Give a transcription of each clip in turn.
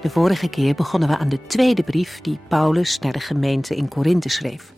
De vorige keer begonnen we aan de tweede brief die Paulus naar de gemeente in Korinthe schreef.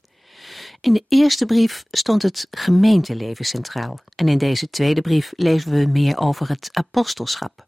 In de eerste brief stond het gemeenteleven centraal en in deze tweede brief lezen we meer over het apostelschap.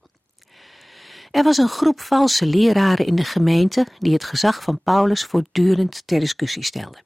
Er was een groep valse leraren in de gemeente die het gezag van Paulus voortdurend ter discussie stelden.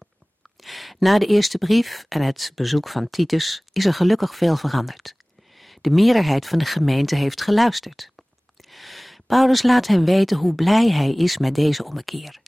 Na de eerste brief en het bezoek van Titus is er gelukkig veel veranderd. De meerderheid van de gemeente heeft geluisterd. Paulus laat hen weten hoe blij hij is met deze ommekeer.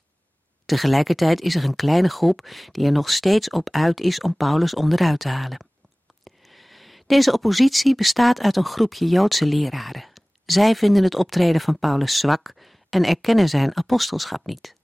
Tegelijkertijd is er een kleine groep die er nog steeds op uit is om Paulus onderuit te halen. Deze oppositie bestaat uit een groepje Joodse leraren. Zij vinden het optreden van Paulus zwak en erkennen zijn apostelschap niet.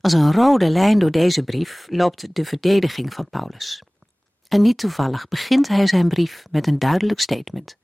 Als een rode lijn door deze brief loopt de verdediging van Paulus. En niet toevallig begint hij zijn brief met een duidelijk statement.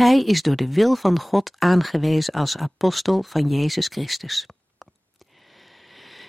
Hij is door de wil van God aangewezen als apostel van Jezus Christus.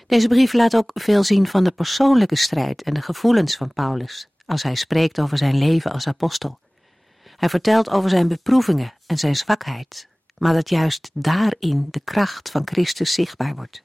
Deze brief laat ook veel zien van de persoonlijke strijd en de gevoelens van Paulus als hij spreekt over zijn leven als apostel. Hij vertelt over zijn beproevingen en zijn zwakheid, maar dat juist daarin de kracht van Christus zichtbaar wordt.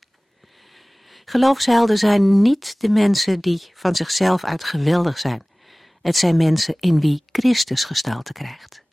Geloofshelden zijn niet de mensen die van zichzelf uit geweldig zijn. Het zijn mensen in wie Christus gestalte krijgt.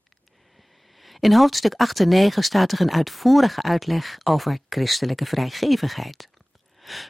In hoofdstuk 8 en 9 staat er een uitvoerige uitleg over christelijke vrijgevigheid.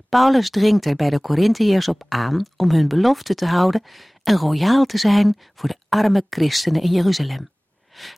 Paulus dringt er bij de Corinthiërs op aan om hun belofte te houden en royaal te zijn voor de arme christenen in Jeruzalem.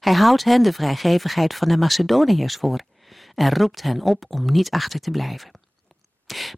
Hij houdt hen de vrijgevigheid van de Macedoniërs voor en roept hen op om niet achter te blijven.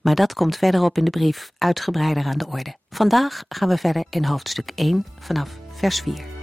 Maar dat komt verderop in de brief uitgebreider aan de orde. Vandaag gaan we verder in hoofdstuk 1 vanaf vers 4.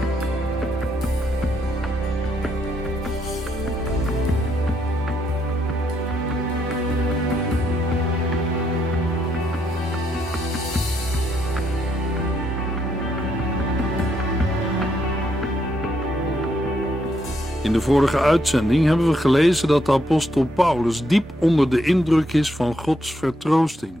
In de vorige uitzending hebben we gelezen dat de apostel Paulus diep onder de indruk is van Gods vertroosting.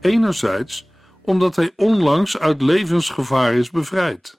Enerzijds omdat hij onlangs uit levensgevaar is bevrijd.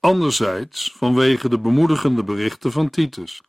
Anderzijds vanwege de bemoedigende berichten van Titus.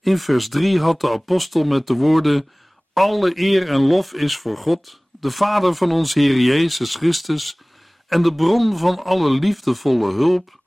In vers 3 had de apostel met de woorden: Alle eer en lof is voor God, de Vader van ons Heer Jezus Christus en de bron van alle liefdevolle hulp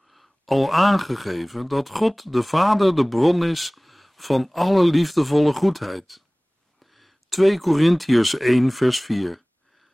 al aangegeven dat God de Vader de bron is van alle liefdevolle goedheid. 2 Korintiërs 1 vers 4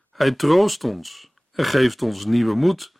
Hij troost ons en geeft ons nieuwe moed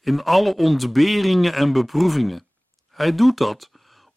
in alle ontberingen en beproevingen. Hij doet dat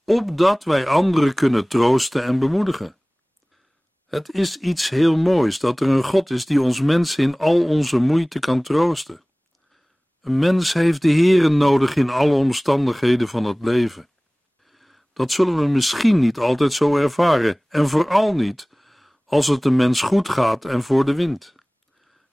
opdat wij anderen kunnen troosten en bemoedigen. Het is iets heel moois dat er een God is die ons mensen in al onze moeite kan troosten. Een mens heeft de Heeren nodig in alle omstandigheden van het leven. Dat zullen we misschien niet altijd zo ervaren, en vooral niet als het de mens goed gaat en voor de wind.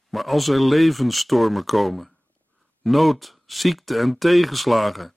Maar als er levensstormen komen, nood, ziekte en tegenslagen,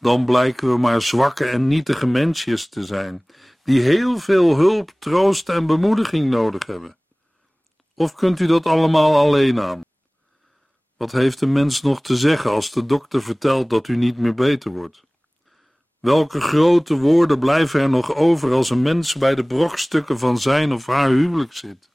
dan blijken we maar zwakke en nietige mensjes te zijn, die heel veel hulp, troost en bemoediging nodig hebben. Of kunt u dat allemaal alleen aan? Wat heeft een mens nog te zeggen als de dokter vertelt dat u niet meer beter wordt? Welke grote woorden blijven er nog over als een mens bij de brokstukken van zijn of haar huwelijk zit?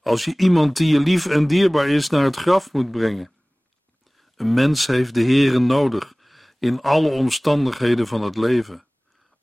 Als je iemand die je lief en dierbaar is naar het graf moet brengen. Een mens heeft de Heere nodig in alle omstandigheden van het leven.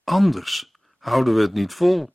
Anders houden we het niet vol.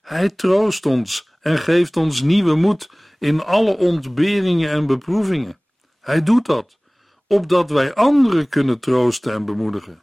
Hij troost ons en geeft ons nieuwe moed in alle ontberingen en beproevingen. Hij doet dat, opdat wij anderen kunnen troosten en bemoedigen.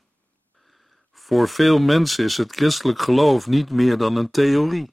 Voor veel mensen is het christelijk geloof niet meer dan een theorie.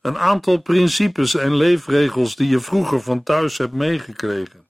Een aantal principes en leefregels die je vroeger van thuis hebt meegekregen.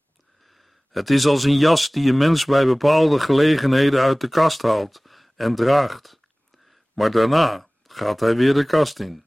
Het is als een jas die een mens bij bepaalde gelegenheden uit de kast haalt en draagt. Maar daarna gaat hij weer de kast in.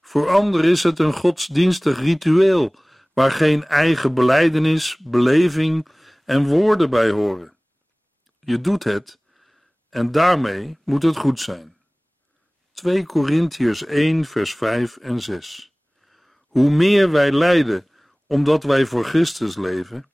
Voor anderen is het een godsdienstig ritueel waar geen eigen beleidenis, beleving en woorden bij horen. Je doet het en daarmee moet het goed zijn. 2 Korintiërs 1 vers 5 en 6 Hoe meer wij lijden omdat wij voor Christus leven,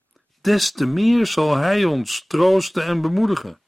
des te meer zal Hij ons troosten en bemoedigen.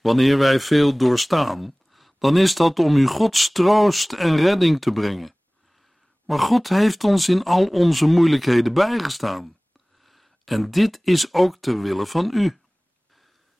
Wanneer wij veel doorstaan, dan is dat om u Gods troost en redding te brengen. Maar God heeft ons in al onze moeilijkheden bijgestaan. En dit is ook ter wille van u.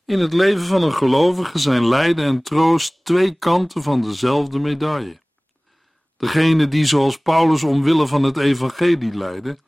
In het leven van een gelovige zijn lijden en troost twee kanten van dezelfde medaille. Degenen die zoals Paulus omwille van het evangelie lijden,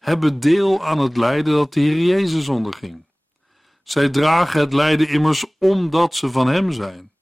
hebben deel aan het lijden dat de Heer Jezus onderging. Zij dragen het lijden immers omdat ze van Hem zijn.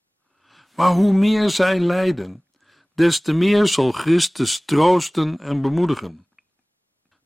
Maar hoe meer zij lijden, des te meer zal Christus troosten en bemoedigen.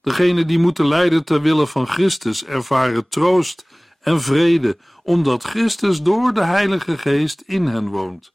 Degenen die moeten lijden ter wille van Christus ervaren troost en vrede, omdat Christus door de Heilige Geest in hen woont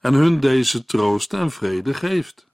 en hun deze troost en vrede geeft.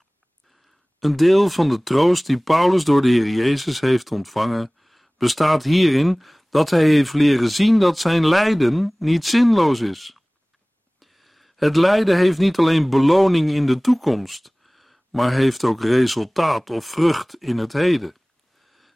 Een deel van de troost die Paulus door de Heer Jezus heeft ontvangen, bestaat hierin dat hij heeft leren zien dat zijn lijden niet zinloos is. Het lijden heeft niet alleen beloning in de toekomst, maar heeft ook resultaat of vrucht in het heden.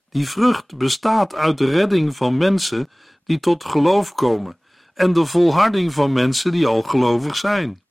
Die vrucht bestaat uit de redding van mensen die tot geloof komen en de volharding van mensen die al gelovig zijn.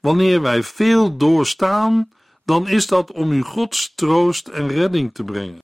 Wanneer wij veel doorstaan, dan is dat om u Gods troost en redding te brengen.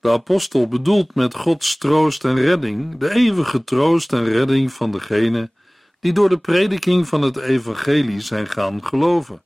De apostel bedoelt met Gods troost en redding de eeuwige troost en redding van degene die door de prediking van het evangelie zijn gaan geloven.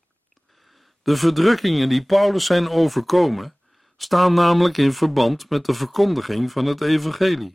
De verdrukkingen die Paulus zijn overkomen, staan namelijk in verband met de verkondiging van het evangelie.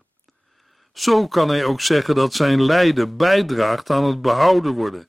Zo kan hij ook zeggen dat zijn lijden bijdraagt aan het behouden worden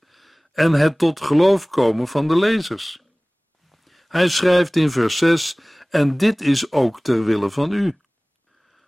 en het tot geloof komen van de lezers. Hij schrijft in vers 6: En dit is ook ter wille van u.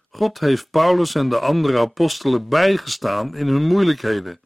God heeft Paulus en de andere apostelen bijgestaan in hun moeilijkheden.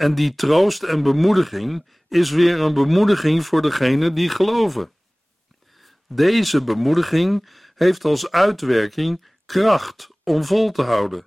En die troost en bemoediging is weer een bemoediging voor degenen die geloven. Deze bemoediging heeft als uitwerking kracht om vol te houden.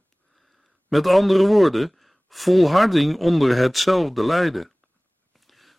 Met andere woorden, volharding onder hetzelfde lijden.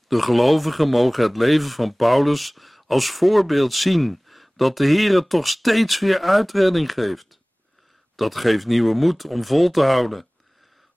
De gelovigen mogen het leven van Paulus als voorbeeld zien dat de Heere toch steeds weer uitredding geeft. Dat geeft nieuwe moed om vol te houden,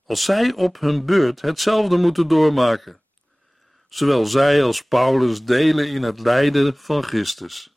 als zij op hun beurt hetzelfde moeten doormaken. Zowel zij als Paulus delen in het lijden van Christus.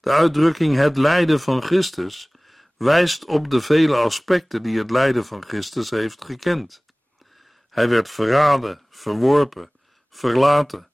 De uitdrukking het lijden van Christus wijst op de vele aspecten die het lijden van Christus heeft gekend. Hij werd verraden, verworpen, verlaten,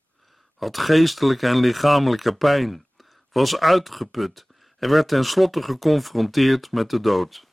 had geestelijke en lichamelijke pijn, was uitgeput en werd tenslotte geconfronteerd met de dood.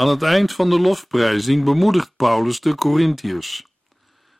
Aan het eind van de lofprijzing bemoedigt Paulus de Corinthiërs.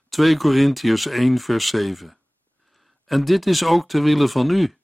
2 Corinthiërs 1 vers 7 En dit is ook ter wille van u,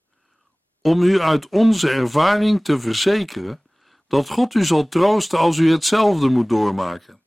om u uit onze ervaring te verzekeren dat God u zal troosten als u hetzelfde moet doormaken.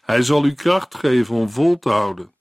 Hij zal u kracht geven om vol te houden.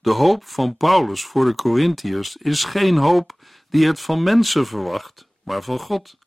De hoop van Paulus voor de Corinthiërs is geen hoop die het van mensen verwacht, maar van God,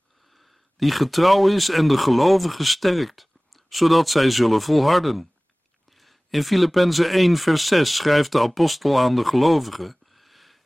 die getrouw is en de gelovigen sterkt, zodat zij zullen volharden. In Filippenzen 1 vers 6 schrijft de apostel aan de gelovigen: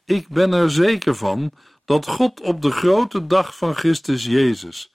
Ik ben er zeker van dat God op de grote dag van Christus Jezus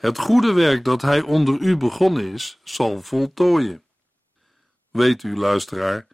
het goede werk dat hij onder u begonnen is, zal voltooien. Weet u, luisteraar,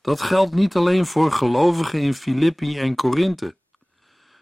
dat geldt niet alleen voor gelovigen in Filippi en Korinthe,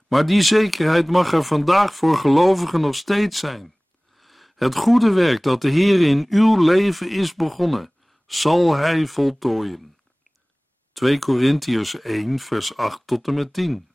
maar die zekerheid mag er vandaag voor gelovigen nog steeds zijn. Het goede werk dat de Heer in uw leven is begonnen, zal Hij voltooien. 2 Korintiërs 1, vers 8 tot en met 10.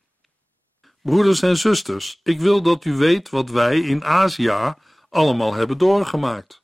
Broeders en zusters, ik wil dat u weet wat wij in Azië allemaal hebben doorgemaakt.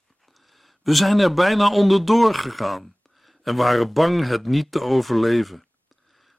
We zijn er bijna onderdoor gegaan en waren bang het niet te overleven.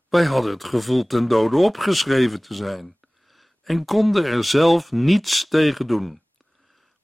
Wij hadden het gevoel ten dode opgeschreven te zijn en konden er zelf niets tegen doen.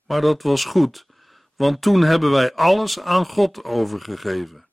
Maar dat was goed, want toen hebben wij alles aan God overgegeven.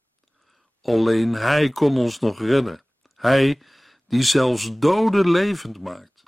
Alleen Hij kon ons nog redden. Hij die zelfs doden levend maakt.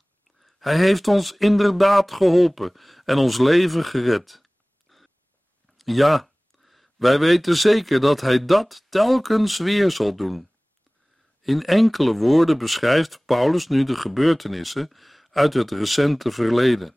Hij heeft ons inderdaad geholpen en ons leven gered. Ja, wij weten zeker dat Hij dat telkens weer zal doen. In enkele woorden beschrijft Paulus nu de gebeurtenissen uit het recente verleden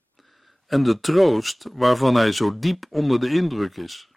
en de troost waarvan hij zo diep onder de indruk is.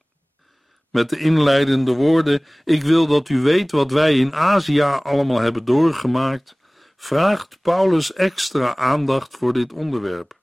Met de inleidende woorden: Ik wil dat u weet wat wij in Azië allemaal hebben doorgemaakt, vraagt Paulus extra aandacht voor dit onderwerp.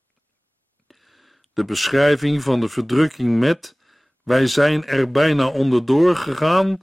De beschrijving van de verdrukking met wij zijn er bijna onderdoor gegaan,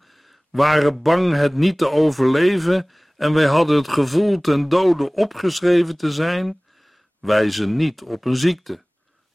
waren bang het niet te overleven en wij hadden het gevoel ten dode opgeschreven te zijn, wijzen niet op een ziekte,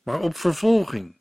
maar op vervolging,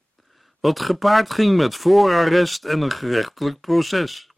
wat gepaard ging met voorarrest en een gerechtelijk proces.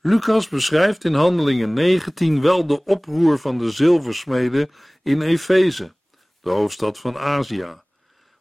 Lucas beschrijft in Handelingen 19 wel de oproer van de zilversmeden in Efeze, de hoofdstad van Azië.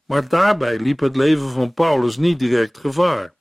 Maar daarbij liep het leven van Paulus niet direct gevaar.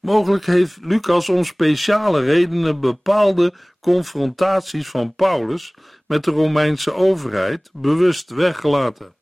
Mogelijk heeft Lucas om speciale redenen bepaalde confrontaties van Paulus met de Romeinse overheid bewust weggelaten.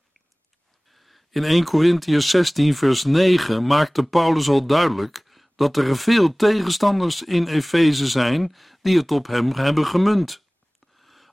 In 1 Corinthians 16, vers 9 maakte Paulus al duidelijk dat er veel tegenstanders in Efeze zijn die het op hem hebben gemunt.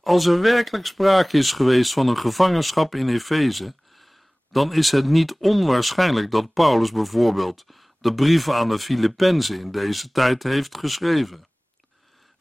Als er werkelijk sprake is geweest van een gevangenschap in Efeze, dan is het niet onwaarschijnlijk dat Paulus bijvoorbeeld de brieven aan de Filippenzen in deze tijd heeft geschreven.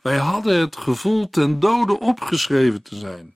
Wij hadden het gevoel ten dode opgeschreven te zijn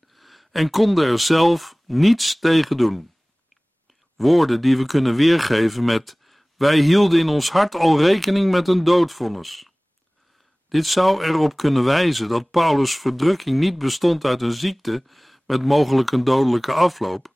en konden er zelf niets tegen doen. Woorden die we kunnen weergeven met wij hielden in ons hart al rekening met een doodvonnis. Dit zou erop kunnen wijzen dat Paulus' verdrukking niet bestond uit een ziekte met mogelijk een dodelijke afloop,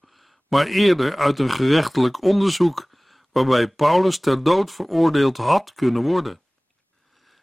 maar eerder uit een gerechtelijk onderzoek waarbij Paulus ter dood veroordeeld had kunnen worden.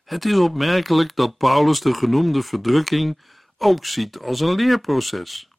Het is opmerkelijk dat Paulus de genoemde verdrukking ook ziet als een leerproces.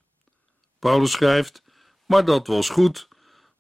Paulus schrijft: Maar dat was goed,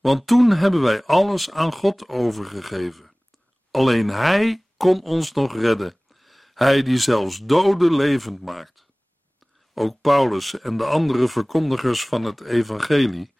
want toen hebben wij alles aan God overgegeven. Alleen Hij kon ons nog redden, Hij die zelfs doden levend maakt. Ook Paulus en de andere verkondigers van het Evangelie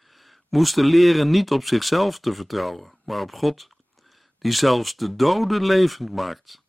moesten leren niet op zichzelf te vertrouwen, maar op God, die zelfs de doden levend maakt.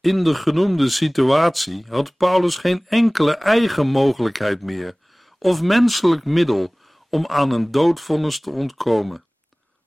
In de genoemde situatie had Paulus geen enkele eigen mogelijkheid meer of menselijk middel om aan een doodvonnis te ontkomen.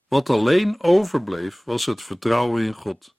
Wat alleen overbleef was het vertrouwen in God.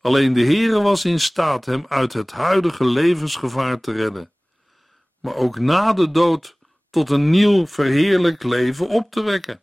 Alleen de Heere was in staat hem uit het huidige levensgevaar te redden, maar ook na de dood tot een nieuw verheerlijk leven op te wekken.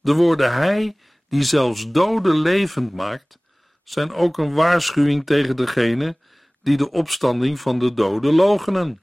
De woorden Hij, die zelfs doden levend maakt, zijn ook een waarschuwing tegen degene die de opstanding van de doden logenen.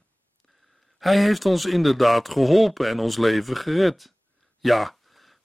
Hij heeft ons inderdaad geholpen en ons leven gered. Ja,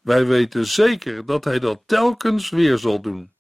wij weten zeker dat Hij dat telkens weer zal doen.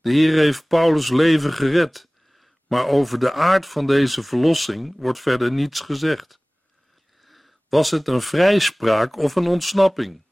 De Heer heeft Paulus' leven gered, maar over de aard van deze verlossing wordt verder niets gezegd. Was het een vrijspraak of een ontsnapping?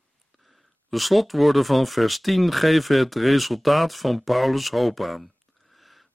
De slotwoorden van vers 10 geven het resultaat van Paulus' hoop aan.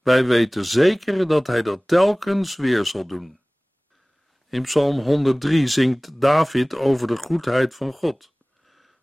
Wij weten zeker dat hij dat telkens weer zal doen. In Psalm 103 zingt David over de goedheid van God.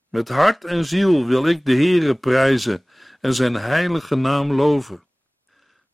Met hart en ziel wil ik de Heere prijzen en zijn heilige naam loven.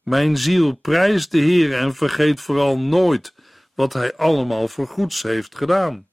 Mijn ziel prijst de Heere en vergeet vooral nooit wat hij allemaal voor goeds heeft gedaan.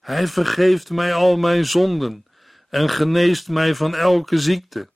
Hij vergeeft mij al mijn zonden en geneest mij van elke ziekte.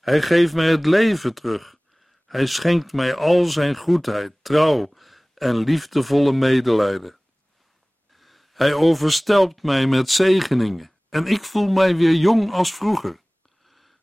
Hij geeft mij het leven terug. Hij schenkt mij al zijn goedheid, trouw en liefdevolle medelijden. Hij overstelpt mij met zegeningen en ik voel mij weer jong als vroeger.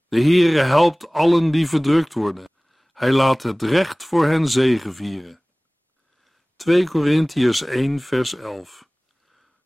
De Heere helpt allen die verdrukt worden. Hij laat het recht voor hen zegevieren. 2 Korintiërs 1 vers 11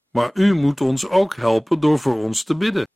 Maar u moet ons ook helpen door voor ons te bidden.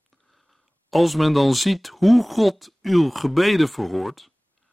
Als men dan ziet hoe God uw gebeden verhoort,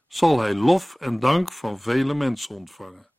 zal hij lof en dank van vele mensen ontvangen.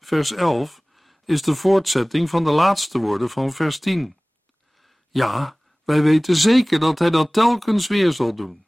Vers 11 is de voortzetting van de laatste woorden van vers 10. Ja, wij weten zeker dat hij dat telkens weer zal doen.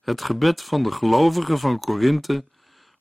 Het gebed van de gelovigen van Korinthe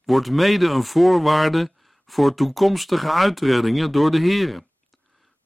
wordt mede een voorwaarde voor toekomstige uitreddingen door de Here.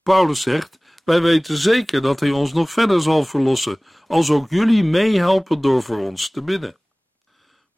Paulus zegt: Wij weten zeker dat hij ons nog verder zal verlossen, als ook jullie meehelpen door voor ons te bidden.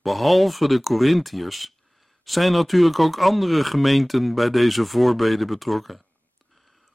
Behalve de Corinthiërs zijn natuurlijk ook andere gemeenten bij deze voorbeden betrokken.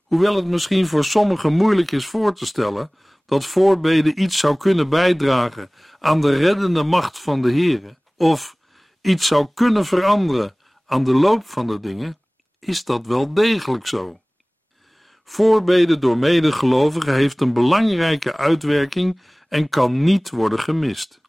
Hoewel het misschien voor sommigen moeilijk is voor te stellen dat voorbeden iets zou kunnen bijdragen aan de reddende macht van de Here, of iets zou kunnen veranderen aan de loop van de dingen, is dat wel degelijk zo. Voorbeden door medegelovigen heeft een belangrijke uitwerking en kan niet worden gemist.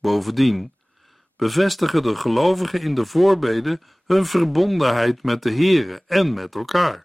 Bovendien bevestigen de gelovigen in de voorbeden hun verbondenheid met de Here en met elkaar,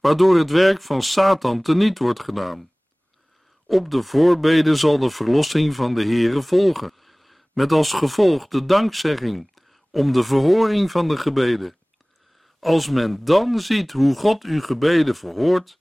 waardoor het werk van Satan teniet wordt gedaan. Op de voorbeden zal de verlossing van de Here volgen, met als gevolg de dankzegging om de verhoring van de gebeden. Als men dan ziet hoe God uw gebeden verhoort,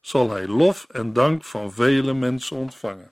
zal hij lof en dank van vele mensen ontvangen.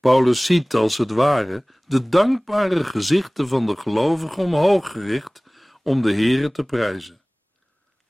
Paulus ziet als het ware de dankbare gezichten van de gelovigen omhoog gericht om de Here te prijzen.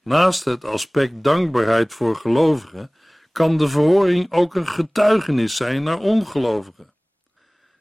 Naast het aspect dankbaarheid voor gelovigen kan de verhoring ook een getuigenis zijn naar ongelovigen.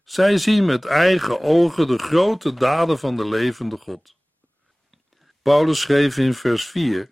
Zij zien met eigen ogen de grote daden van de levende God. Paulus schreef in vers 4: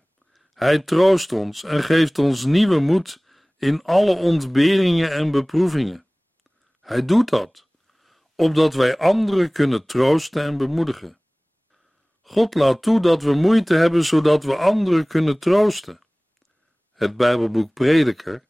Hij troost ons en geeft ons nieuwe moed in alle ontberingen en beproevingen. Hij doet dat, opdat wij anderen kunnen troosten en bemoedigen. God laat toe dat we moeite hebben, zodat we anderen kunnen troosten. Het Bijbelboek Prediker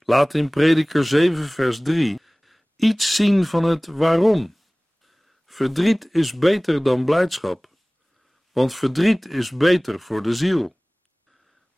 laat in Prediker 7, vers 3 iets zien van het waarom. Verdriet is beter dan blijdschap, want verdriet is beter voor de ziel.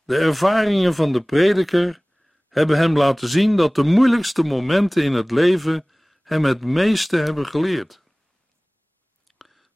De ervaringen van de prediker hebben hem laten zien dat de moeilijkste momenten in het leven hem het meeste hebben geleerd.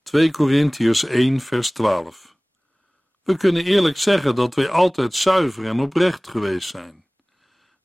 2 Korintiërs 1 vers 12 We kunnen eerlijk zeggen dat wij altijd zuiver en oprecht geweest zijn.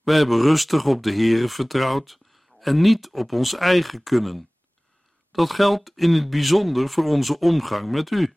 Wij hebben rustig op de Here vertrouwd en niet op ons eigen kunnen. Dat geldt in het bijzonder voor onze omgang met u.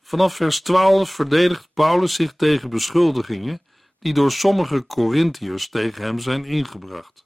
Vanaf vers 12 verdedigt Paulus zich tegen beschuldigingen die door sommige Corinthiërs tegen hem zijn ingebracht.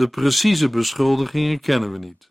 De precieze beschuldigingen kennen we niet.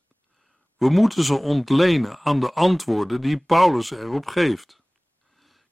We moeten ze ontlenen aan de antwoorden die Paulus erop geeft.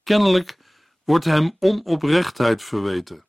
Kennelijk wordt hem onoprechtheid verweten,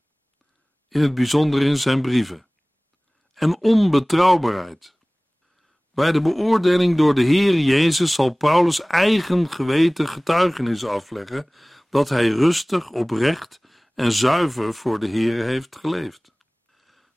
in het bijzonder in zijn brieven, en onbetrouwbaarheid. Bij de beoordeling door de Heer Jezus zal Paulus eigen geweten getuigenis afleggen dat hij rustig, oprecht en zuiver voor de Heer heeft geleefd.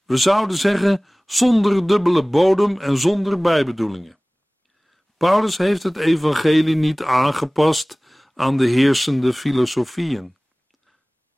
We zouden zeggen zonder dubbele bodem en zonder bijbedoelingen. Paulus heeft het evangelie niet aangepast aan de heersende filosofieën.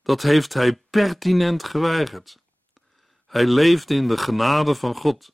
Dat heeft hij pertinent geweigerd. Hij leefde in de genade van God.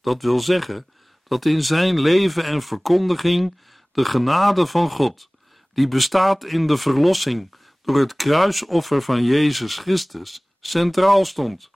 Dat wil zeggen dat in zijn leven en verkondiging de genade van God, die bestaat in de verlossing door het kruisoffer van Jezus Christus, centraal stond.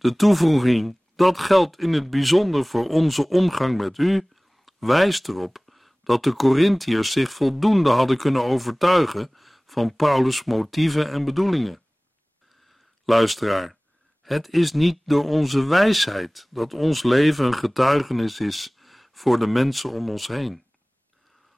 De toevoeging dat geldt in het bijzonder voor onze omgang met u, wijst erop dat de Corinthiërs zich voldoende hadden kunnen overtuigen van Paulus' motieven en bedoelingen. Luisteraar, het is niet door onze wijsheid dat ons leven een getuigenis is voor de mensen om ons heen.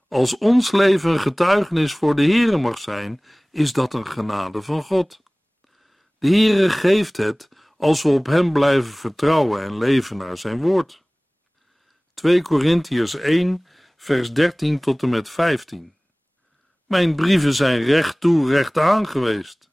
Als ons leven een getuigenis voor de Heere mag zijn, is dat een genade van God. De Heere geeft het als we op Hem blijven vertrouwen en leven naar Zijn woord. 2 Korintiërs 1, vers 13 tot en met 15. Mijn brieven zijn recht toe, recht aan geweest.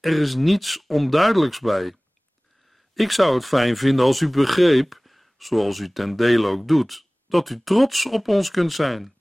Er is niets onduidelijks bij. Ik zou het fijn vinden als u begreep, zoals u ten dele ook doet, dat u trots op ons kunt zijn.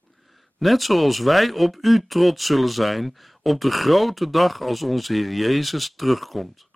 Net zoals wij op u trots zullen zijn op de grote dag als onze Heer Jezus terugkomt.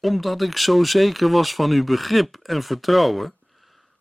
Omdat ik zo zeker was van uw begrip en vertrouwen,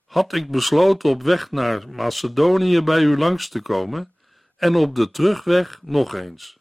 had ik besloten op weg naar Macedonië bij u langs te komen en op de terugweg nog eens.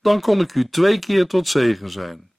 Dan kon ik u twee keer tot zegen zijn.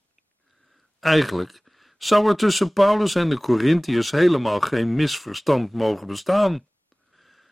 Eigenlijk zou er tussen Paulus en de Corinthiërs helemaal geen misverstand mogen bestaan.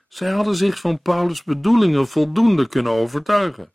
Zij hadden zich van Paulus' bedoelingen voldoende kunnen overtuigen.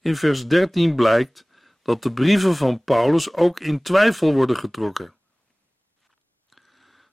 In vers 13 blijkt dat de brieven van Paulus ook in twijfel worden getrokken.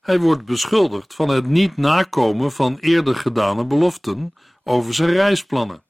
Hij wordt beschuldigd van het niet nakomen van eerder gedane beloften over zijn reisplannen.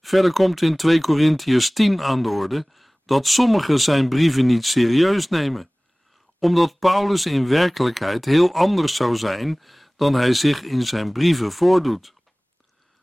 Verder komt in 2 Corinthiërs 10 aan de orde dat sommigen zijn brieven niet serieus nemen, omdat Paulus in werkelijkheid heel anders zou zijn dan hij zich in zijn brieven voordoet.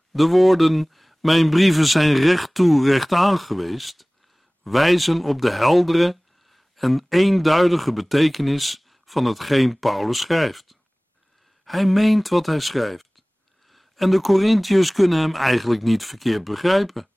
De woorden: Mijn brieven zijn recht toe recht aan geweest, wijzen op de heldere en eenduidige betekenis van hetgeen Paulus schrijft. Hij meent wat hij schrijft. En de Corinthiërs kunnen hem eigenlijk niet verkeerd begrijpen.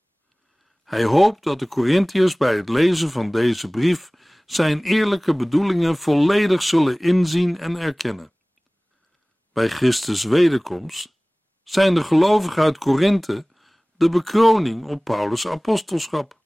Hij hoopt dat de Corinthiërs bij het lezen van deze brief zijn eerlijke bedoelingen volledig zullen inzien en erkennen. Bij Christus' wederkomst zijn de gelovigen uit Korinthe de bekroning op Paulus' apostelschap.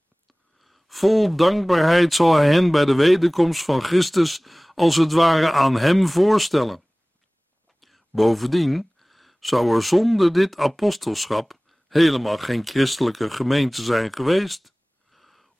Vol dankbaarheid zal hij hen bij de wederkomst van Christus als het ware aan hem voorstellen. Bovendien zou er zonder dit apostelschap helemaal geen christelijke gemeente zijn geweest.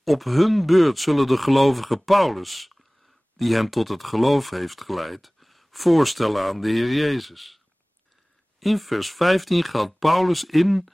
Op hun beurt zullen de gelovige Paulus, die hem tot het geloof heeft geleid, voorstellen aan de Heer Jezus. In vers 15 gaat Paulus in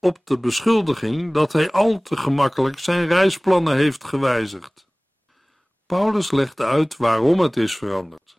op de beschuldiging dat hij al te gemakkelijk zijn reisplannen heeft gewijzigd. Paulus legt uit waarom het is veranderd.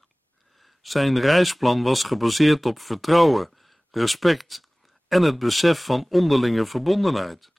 Zijn reisplan was gebaseerd op vertrouwen, respect en het besef van onderlinge verbondenheid.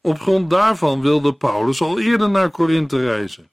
Op grond daarvan wilde Paulus al eerder naar Korinthe reizen.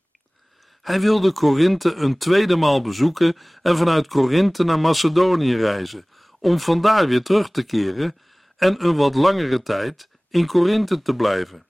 Hij wilde Korinthe een tweede maal bezoeken en vanuit Korinthe naar Macedonië reizen, om vandaar weer terug te keren en een wat langere tijd in Korinthe te blijven.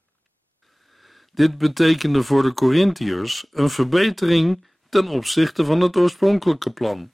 Dit betekende voor de Corinthiërs een verbetering ten opzichte van het oorspronkelijke plan,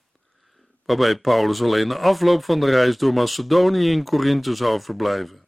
waarbij Paulus alleen na afloop van de reis door Macedonië in Korinthe zou verblijven.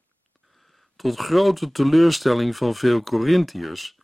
Tot grote teleurstelling van veel Corinthiërs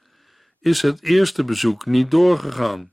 is het eerste bezoek niet doorgegaan.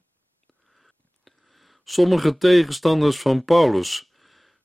Sommige tegenstanders van Paulus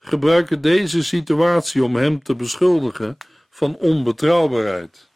gebruiken deze situatie om hem te beschuldigen van onbetrouwbaarheid.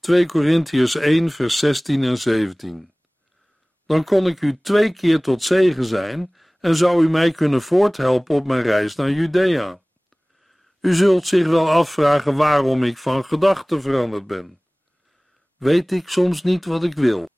2 Corinthiërs 1, vers 16 en 17. Dan kon ik u twee keer tot zegen zijn en zou u mij kunnen voorthelpen op mijn reis naar Judea. U zult zich wel afvragen waarom ik van gedachten veranderd ben. Weet ik soms niet wat ik wil?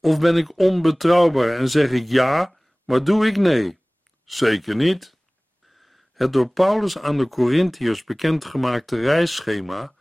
Of ben ik onbetrouwbaar en zeg ik ja, maar doe ik nee? Zeker niet. Het door Paulus aan de Corinthiërs bekendgemaakte reisschema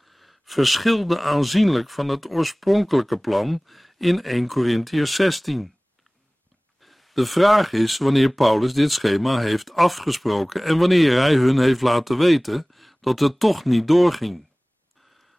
verschilde aanzienlijk van het oorspronkelijke plan in 1 Corinthiërs 16. De vraag is wanneer Paulus dit schema heeft afgesproken en wanneer hij hun heeft laten weten dat het toch niet doorging.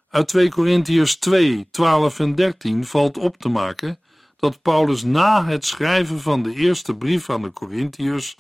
Uit 2 Corinthiërs 2, 12 en 13 valt op te maken dat Paulus na het schrijven van de eerste brief aan de Corinthiërs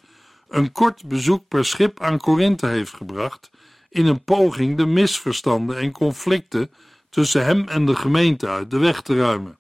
een kort bezoek per schip aan Korinthe heeft gebracht in een poging de misverstanden en conflicten tussen hem en de gemeente uit de weg te ruimen.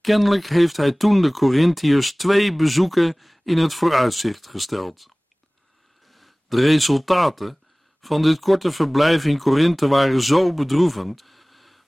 Kennelijk heeft hij toen de Corinthiërs twee bezoeken in het vooruitzicht gesteld. De resultaten van dit korte verblijf in Korinthe waren zo bedroevend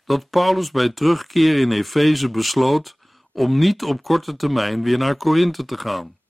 dat Paulus bij terugkeer in Efeze besloot om niet op korte termijn weer naar Korinthe te gaan.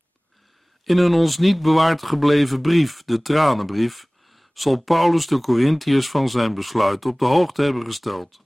In een ons niet bewaard gebleven brief, de Tranenbrief, zal Paulus de Corinthiërs van zijn besluit op de hoogte hebben gesteld.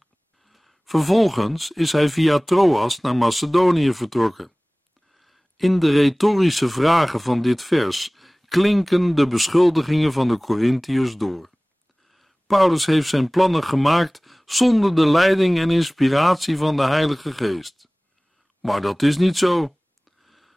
Vervolgens is hij via Troas naar Macedonië vertrokken. In de retorische vragen van dit vers klinken de beschuldigingen van de Corinthiërs door. Paulus heeft zijn plannen gemaakt zonder de leiding en inspiratie van de Heilige Geest. Maar dat is niet zo.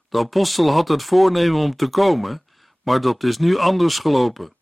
De apostel had het voornemen om te komen, maar dat is nu anders gelopen.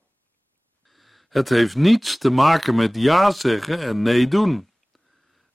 Het heeft niets te maken met ja zeggen en nee doen.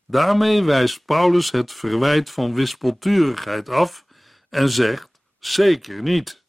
Daarmee wijst Paulus het verwijt van wispelturigheid af en zegt: Zeker niet.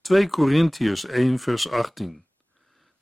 2 Korintiërs 1, vers 18.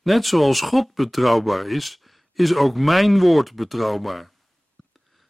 Net zoals God betrouwbaar is, is ook mijn woord betrouwbaar.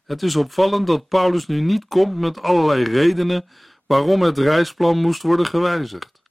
Het is opvallend dat Paulus nu niet komt met allerlei redenen waarom het reisplan moest worden gewijzigd.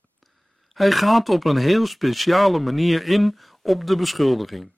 Hij gaat op een heel speciale manier in op de beschuldiging.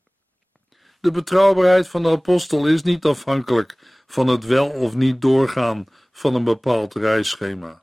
De betrouwbaarheid van de apostel is niet afhankelijk van het wel of niet doorgaan van een bepaald reisschema.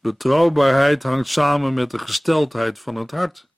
Betrouwbaarheid hangt samen met de gesteldheid van het hart.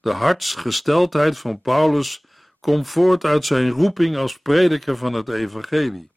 De hartsgesteldheid van Paulus komt voort uit zijn roeping als prediker van het evangelie.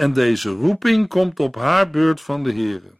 En deze roeping komt op haar beurt van de Heere.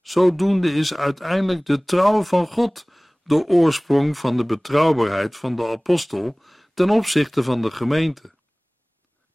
Zodoende is uiteindelijk de trouw van God de oorsprong van de betrouwbaarheid van de apostel ten opzichte van de gemeente.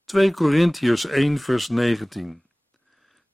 2 Korintiërs 1 vers 19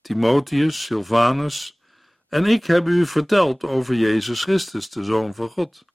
Timotheus, Silvanus en ik heb u verteld over Jezus Christus, de Zoon van God.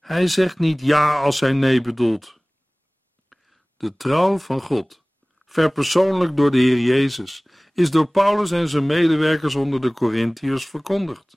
Hij zegt niet ja als hij nee bedoelt. De trouw van God, verpersoonlijk door de Heer Jezus, is door Paulus en zijn medewerkers onder de Corinthiërs verkondigd.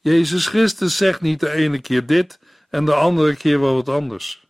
Jezus Christus zegt niet de ene keer dit en de andere keer wel wat anders.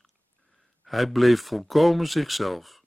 Hij bleef volkomen zichzelf.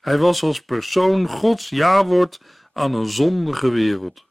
Hij was als persoon Gods ja-woord aan een zondige wereld.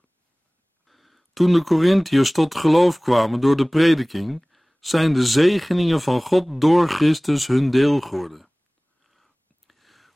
Toen de Corinthiërs tot geloof kwamen door de prediking, zijn de zegeningen van God door Christus hun deel geworden.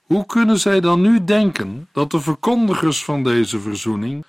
Hoe kunnen zij dan nu denken dat de verkondigers van deze verzoening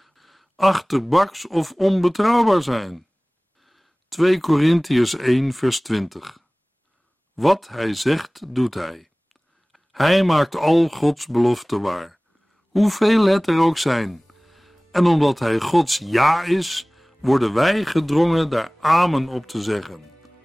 achterbaks of onbetrouwbaar zijn? 2 Korintiërs 1 vers 20 Wat hij zegt, doet hij. Hij maakt al Gods beloften waar, hoeveel het er ook zijn. En omdat hij Gods ja is, worden wij gedrongen daar amen op te zeggen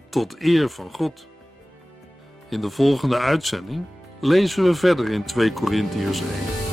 tot eer van God. In de volgende uitzending lezen we verder in 2 Korintiërs 1.